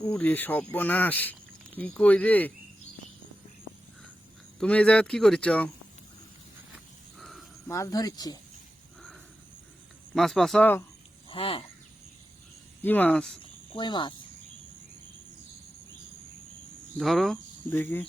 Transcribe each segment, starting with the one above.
উরে সর্বনাশ। কি কই রে? তুমি এই জায়গায় কি করিছ? মাছ ধরিচ্ছে। মাছ পাসাও হ্যাঁ। কি মাছ? কই মাছ? ধরো দেখি।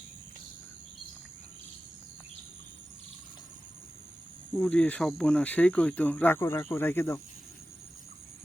উরে সর্বনাশ সেই কই তো। রাখো রাখো রেখে দাও।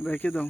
রেখে দাও।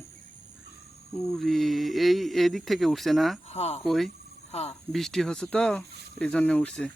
উরে এই এদিক থেকে উঠছে না? হ্যাঁ। কই? হ্যাঁ। বৃষ্টি হচ্ছে তো এই জন্য উঠছে।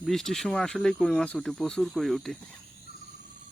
বৃষ্টির সময় আসলেই কই মাছ উঠে? প্রচুর কই উঠে।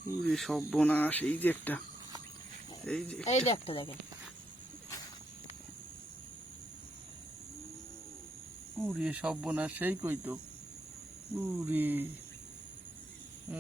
উরে সর্বনাশ এই যে একটা। এই যে এই যে একটা দেখেন। উরে সর্বনাশ সেই কই তো? উরে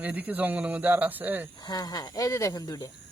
এদিকে জঙ্গলের মধ্যে আর আছে? হ্যাঁ হ্যাঁ এই যে দেখেন দুটো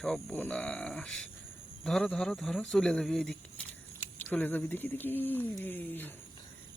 সর্বনাশ। ধরো ধরো ধরো চলে যাবি এইদিক। চলে যাবি দেখি দেখি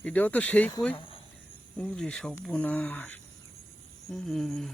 এটাও তো সেই কই। উরে সর্বনাশ। হুম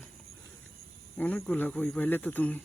অনেকগুলা কই পাইলে তো তুমি।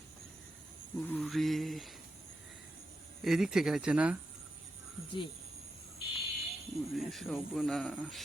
উরে এদিক থেকে আছে না? জি। সর্বনাশ।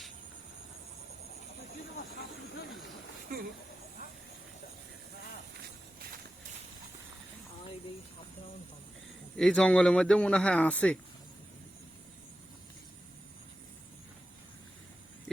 এই জঙ্গলের মধ্যে মনে হয় আছে।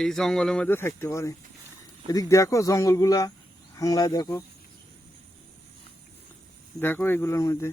এই জঙ্গলের মধ্যে থাকতে পারে। এদিক দেখো জঙ্গলগুলা হাংলায় দেখো। দেখো এগুলোর মধ্যে।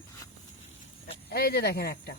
এই যে দেখেন একটা।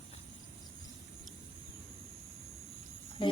এই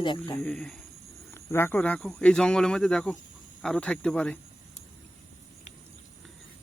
রাখো রাখো। এই জঙ্গলের মধ্যে দেখো আরও থাকতে পারে।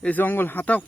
এই জঙ্গল হাতাও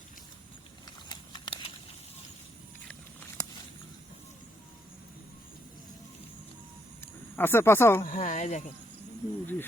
আচ্ছা পাশাও হ্যাঁ এই দেখেন।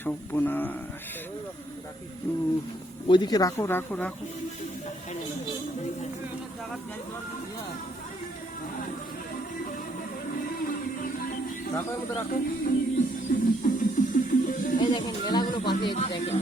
সর্বনাশ। ওইদিকে রাখো রাখো রাখো। এই দেখেন মেলাগুলো পাশে দেখেন।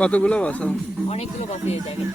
কতগুলো বাসাও অনেকগুলো এই দেখেন।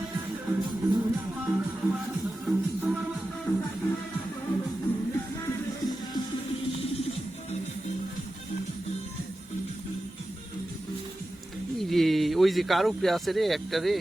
রে ওই যে কার উপরে আছে রে একটা রে?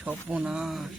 সর্বনাশ।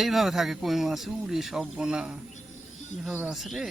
এইভাবে থাকে কই মাছ উড়ে সব বোনা এইভাবে আছে রে?